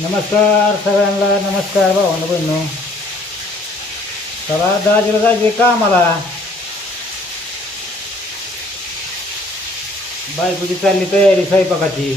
नमस्कार सगळ्यांना नमस्कार भावानं बहिणो चला दाजीला जायचे आम्हाला? बायकोची चालली तयारी स्वयंपाकाची.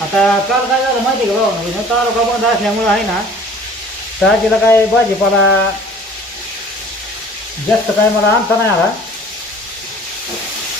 आता काल काय झालं माहिती का भावानं? बहिणो तालुका बंद असल्यामुळं आहे ना दाजीला काय भाजीपाला जास्त काय मला आणता नाही आला.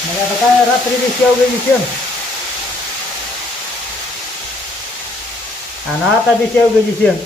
मग आता काय रात्री बी शेवग्याची शेण. आणि आता बी शेवग्याची शेंग.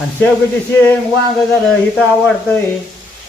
आणि शेवग्याची शेंग वांग झालं हिथं आवडतंय.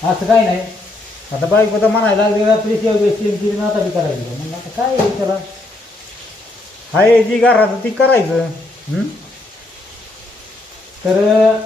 असं काही नाही. आता बायको तर म्हणायला लागली रात्री शेवग्याची शेंग ना आता बी करायची मग आता काय त्याला? हाय जी घरात ती करायचं. हं? तर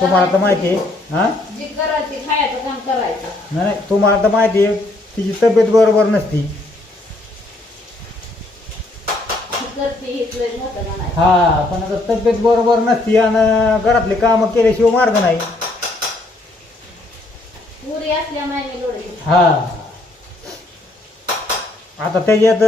तुम्हाला तर माहिती आहे हां? नाही, तुम्हाला तर माहिती आहे तिची तब्येत बरोबर नसती. ही पण आता तब्येत बरोबर नसती आणि घरातले कामं केल्याशिवाय मार्ग नाही. हा. आता त्याच्यात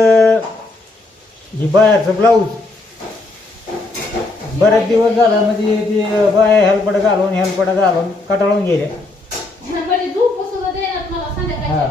ही बायाचं ब्लाऊज बरेच दिवस झाला म्हणजे ते बाया हेल्पड घालून हेल्पड घालून कटाळून गेले म्हणजे झोप सुद्धा देण्यात मला हा.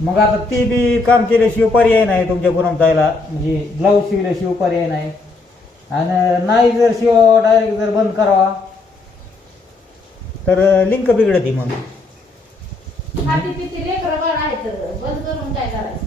मग आता ती बी काम केल्याशिवाय पर्याय नाही तुमच्या पुरमतायला म्हणजे ब्लाऊज शिवल्याशिवाय पर्याय नाही. आणि नाही जर शिव डायरेक्ट जर बंद करावा तर लिंक बिघडती मग. हाती पिती लेकरं बाळ आहेत बंद करून काय करायचं?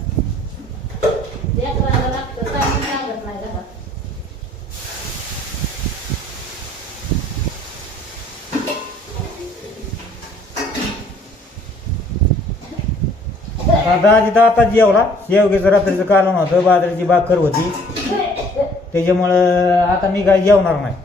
लेकराला लागतं काय मी सांगत नाही घरात आता दाजी तर आता जेवला शेवग्याचं रात्रीचं कालवण होतं बाजरीची भाकर होती. त्याच्यामुळं आता मी काय जेवणार नाही.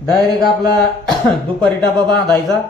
डायरेक्ट आपला दुपारी डबा बांधायचा.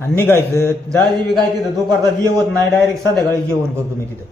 आणि निघायचं. दाजी बी काय तिथं दुपारचा जेवत नाही डायरेक्ट संध्याकाळी जेवण करतो मी तिथं.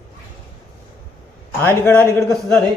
अलीकडं अलीकडं कसं झालंय?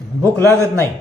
भूक लागत नाही.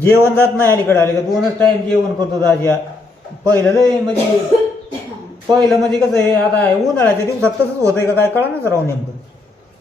जेवण जात नाही अलीकडे अलीकडे. दोनच टाइम जेवण करतो दाजी. पहिलं लय म्हणजे पहिलं म्हणजे कसं आहे आता उन्हाळ्याच्या दिवसात तसंच होतंय का काय कळणच राहून नेमकं.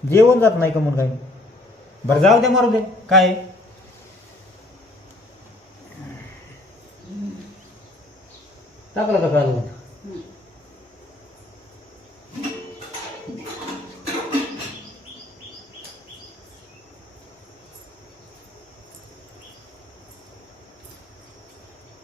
जेवण जात नाही का म्हणून काही? बरं जाऊ दे मारू दे. काय? आहे? टाकलं का काढून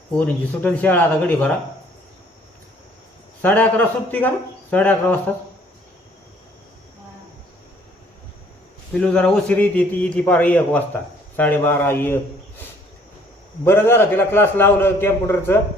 पोरींची सुटेल शाळा आता गडी भरा. साडे अकरा सुटती का? साडे अकरा वाजता. पिलू जरा उशीर येते ती येते पार एक वाजता. साडेबारा एक. बरं झालं तिला क्लास लावलं कॅम्प्युटरचं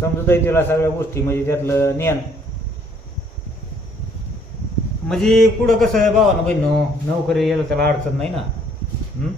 समजत आहे तिला सगळ्या गोष्टी म्हणजे त्यातलं ज्ञान. म्हणजे पुढं कसं आहे भावानं बहिण नोकरी यायला त्याला अडचण नाही ना? हं?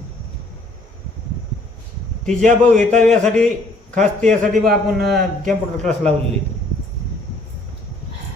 येता यासाठी खास त्यासाठी बा आपण कॅम्प्युटर क्लास लावलेली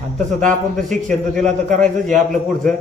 आणि तसं तर आपण तर शिक्षण तर तिला तर करायचंच आहे आपलं पुढचं.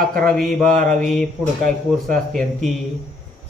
अकरावी बारावी पुढं काय कोर्स असते आणि ती.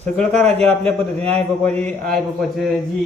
सगळं करायचे आपल्या पद्धतीने. आई बापाची आई बापाचं जी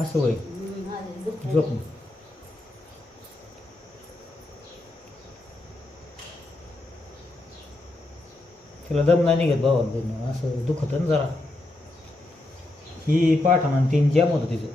असं होय. झोप. तिला दम नाही निघत भावाला. असं दुखत ना जरा. ही पाठण तीन जॅम होतं तिचं.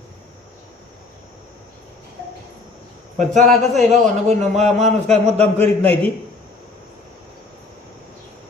पण चला कसं आहे भावानं बहिण माणूस काय मुद्दाम करीत नाही ती.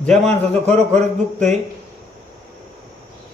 ज्या माणसाचं खरोखरच दुखतंय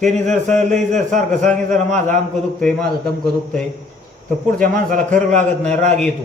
त्याने जर स लई जर सारखं सांगितलं जरा माझं अमकं दुखतंय माझं तमकं दुखतंय तर पुढच्या माणसाला खरं लागत नाही राग येतो.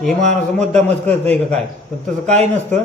हे माणूस मुद्दामच करतंय का काय? पण तसं काय नसतं.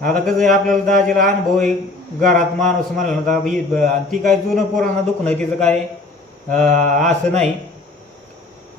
आता कसं आहे आपल्याला दाजीला अनुभव आहे घरात माणूस म्हणला ना तर आणि ती काय जुनं पोरांना दुखणं तिचं काय असं नाही.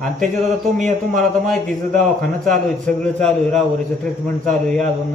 आणि त्याच्यात आता तुम्ही तुम्हाला तर माहितीचं दवाखाना चालू आहे सगळं चालू आहे रावरीचं ट्रीटमेंट चालू आहे अजून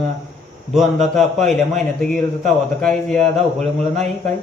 दोनदा तर पहिल्या महिन्यात गेलं तर तवा तर काहीच या धावपळ्यामुळं नाही काय.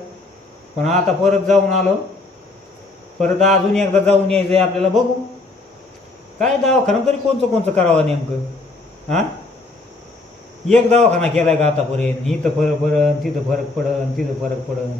पण आता परत जाऊन आलो परत अजून एकदा जाऊन यायचं आहे आपल्याला बघू. काय दवाखाना तरी कोणचं कोणचं करावं नेमकं? हां एक दवाखाना केला का आतापर्यंत इथं फरक पडन तिथं फरक पडन तिथं फरक पडन.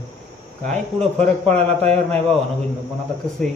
काय कुठं फरक पडायला तयार नाही भावानं बहिणं पण आता कसं आहे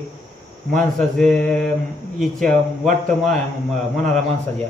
माणसाचे इच्छा वाटतं मा म- मनाला माणसाच्या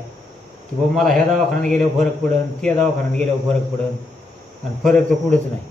की बाबा मला ह्या दवाखान्यात गेल्यावर फरक पडन त्या दवाखान्यात गेल्यावर फरक पडन आणि फरक तर कुठंच नाही.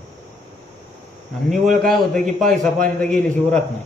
आणि निवळ काय होतं की पैसा पाणी तर गेल्याशिवाय राहत नाही.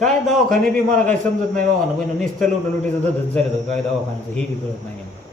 काय दवाखाने बी मला काही समजत नाही बाबा बहिण नुसतं लोटलोटीचं दधच झालं होतं काय दवाखान्याचं हे बी कळत नाही नेमकं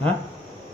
हां?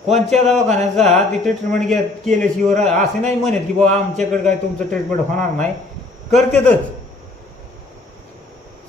कोणत्या दवाखान्याचा ते ट्रीटमेंट घे केल्याशिवाय असे नाही म्हणत की बाबा आमच्याकडे काय तुमचं ट्रीटमेंट होणार नाही. करतेतच.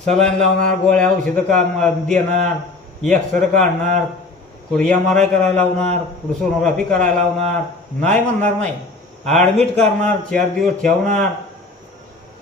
सलाईन लावणार गोळ्या औषधं काम देणार एक्सरे काढणार कुठं एम आर आय करायला लावणार कुठं सोनोग्राफी करायला लावणार नाही म्हणणार नाही. ॲडमिट करणार चार दिवस ठेवणार.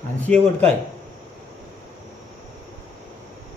आणि शेवट काय?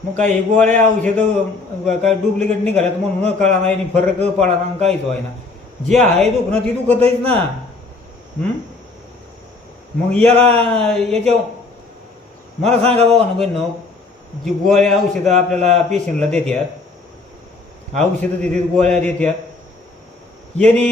मग काय गोळ्या औषधं काय डुप्लिकेट निघाल्यात म्हणून न कळा नाही फरक पडा ना काहीच व्हाय ना जे आहे दुखणं ती दुखतच ना. मग याला याच्या मला सांगा बाबा ना बहिण जी गोळ्या औषधं आपल्याला पेशंटला देतात औषधं देतात गोळ्या देतात याने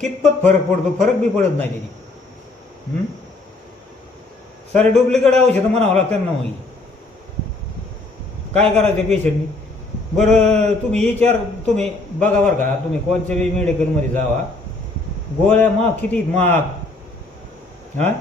कितपत फरक पडतो? फरक बी पडत नाही त्याने. सारे डुप्लिकेट औषधं म्हणावं लागतात ना मग. काय करायचं पेशंटनी बरं तुम्ही विचार तुम्ही बघा बरं का तुम्ही कोणत्याही मेडिकलमध्ये जावा. गोळ्या महाग किती महाग हां?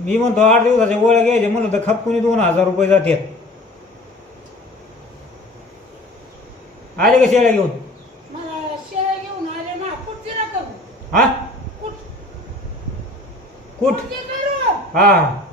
मी म्हणतो आठ दिवसाच्या गोळ्या घ्यायच्या म्हणलं तर खपकुनी दोन हजार रुपये जातात आले का शेळ्या घेऊन? हा? कुठ? हा.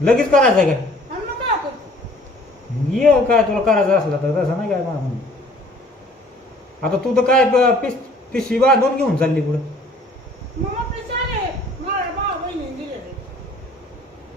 लगेच करायचं काय आणि मग काय ये काय तुला करायचं असलं तर तसं नाही काय मला म्हणून. आता तू तर काय प- पिस पिशवी बांधून घेऊन चालली पुढं. मग आपले चाले मला भाऊ बहिणी दिलेले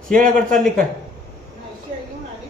शेळ्याकडे चालली काय? नाही शेळ्या घेऊन आली.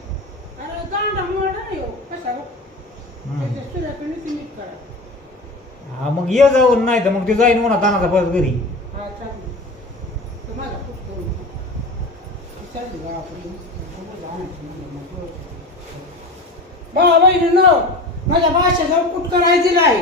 अरे दांडा मोडा नाही हो. हम्म. त्याच्या करा. हा मग ये जाऊन नाही तर मग ते जाईन म्हणा तानाचा परत घरी हा चालेल तर माझा कुठं भाऊ बहिणी न माझ्या भाषेचा कुठ करायची नाही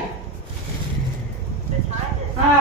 हा.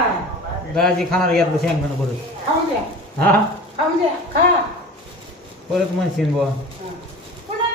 दाजी खाणार यातलं शेंगदाणं परत. खाऊ द्या. हा? खाऊ द्या. खा. परत म्हणशील बुवा. पुन्हा.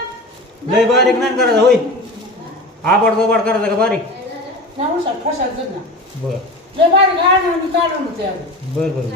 लय बारीक नाही करायचं होय. आबाड दोबाड करायचं का बारीक? उसात फसायचं ना. बर. लय बारीक आणून आणि काढून होते बर बर.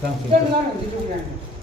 सांगतो दिली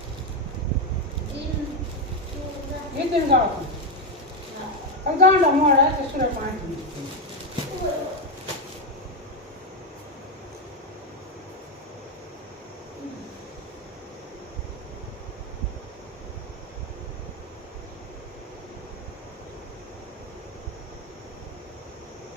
येते ना गावातून. आणि गांडा मोडा त्या सुऱ्या पाणी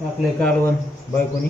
टाकलंय कालवण बायकोनी.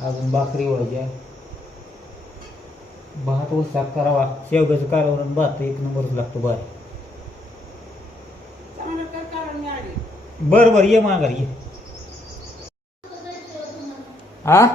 अजून भाकरी व्हायच्या भात व साफ करावा. शेवग्याचं कालवण भात एक नंबरच लागतो बाय चांगलं कारण आली बर बर ये माघार ये. हा?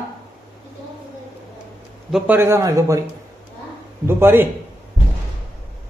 दुपारी जाणार दुपारी. दुपारी?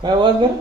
काय वाज बर?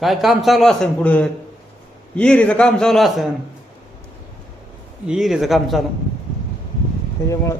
काय काम चालू असन पुढं? इहिरीचं काम चालू असन. इहिरीचं काम चालू. त्याच्यामुळं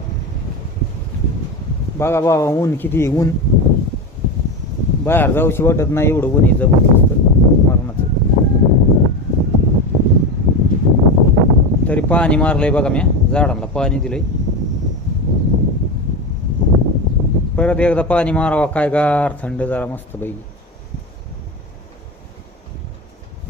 बघा बाबा ऊन किती ऊन. बाहेर जाऊशी वाटत नाही एवढं उन्ही आहे जबरदस्त मरणाचं. तरी पाणी मारलंय बघा मी झाडांना पाणी दिलंय. परत एकदा पाणी मारावा काय गार थंड जरा मस्त बाई.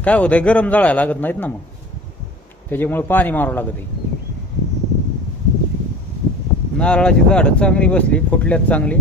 काय होतंय गरम जळायला लागत नाहीत ना मग. त्याच्यामुळे पाणी मारावं लागत आहे नारळाची झाडं चांगली बसली फुटल्यात चांगली.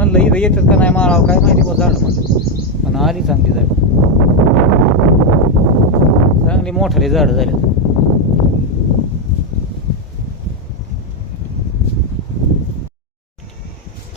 म्हणलं इथं येतात का नाही मारावं काय माहिती बा झाड म्हणलं. पण आली चांगली झाड चांगली मोठाली झाड झाली.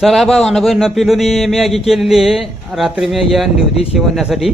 चला भावानं बहिणं पिलूनी मॅगी केलेली आहे. रात्री मॅगी आणली होती शिवण्यासाठी.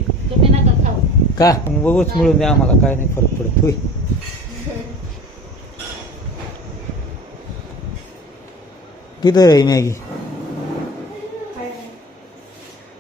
का? बघूच मिळून द्या आम्हाला काय नाही फरक पडत. होय. किती आहे मॅगी.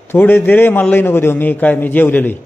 थोडे दे रे मला लई नको देऊ. मी काय मी जेवलेलो आहे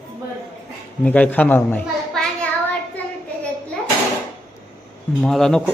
मी काय खाणार नाही. मला पाणी आवडतं ना त्याच्यातलं. मला नको.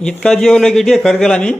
इतका जेवलं की ढेकर दिला मी.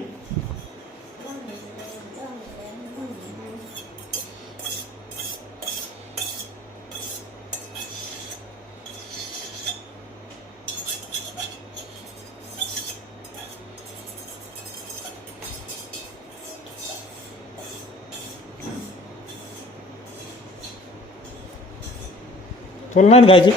तुला नाही खायची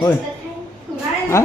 होय हा?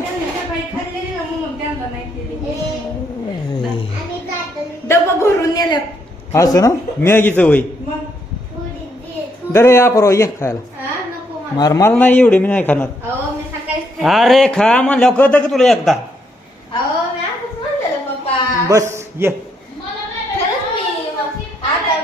भरून नेल्यात असं ना मॅगीचं वय मग दरे या परवा ये खायला हा नको मला. मार मला नाही एवढे मी नाही खाणार अहो मी सकाळीच खाल्ली. अरे खा म्हणल्यावर कळतं का तुला एकदा अहो मी असंच म्हणलेलं पप्पा बस ये खरंच मी मग आता?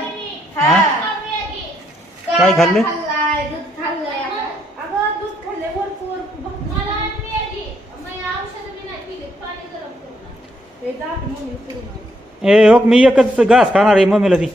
हा काय खाल्लं? ए हो मी एकच घास खाणार आहे मम्मीला ती.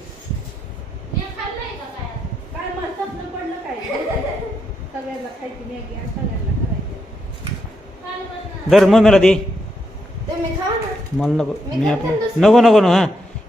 दर मम्मीला दे ना. मला नको मी आपलं ना. नको नको ना हा.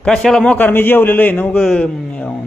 कशाला मोकार मी जेवलेलं आहे नग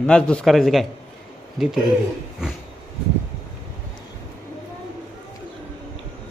नाचधूस करायचं काय? देते घरी.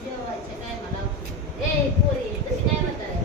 जेवायचे काय मला ए पोरी तशी काय म्हणताय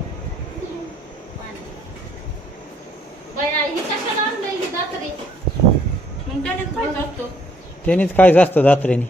बाया ही कशाला आणलंय ही दातरी मग त्यानेच खायचं असतो. त्यानेच जास्त दात्रेने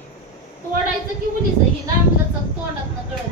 तोडायचं की मुलीचं ही लांबलंच तोंडात न कळत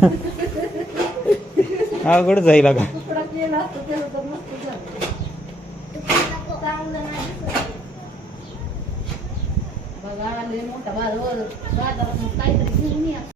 अवघड जाईल का तुकडा केला असतं त्याचं तर मस्त झालं. चांगलं नाही दिसत. बघा लय मोठा बाजार बाजारात काहीतरी घेऊन या.